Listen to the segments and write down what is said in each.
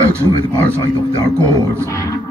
Ultimate parasite of dark gods.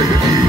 Behold,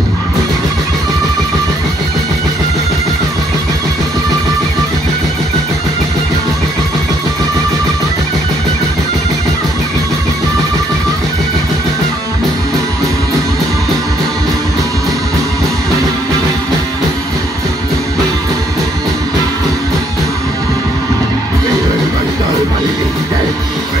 Thank you.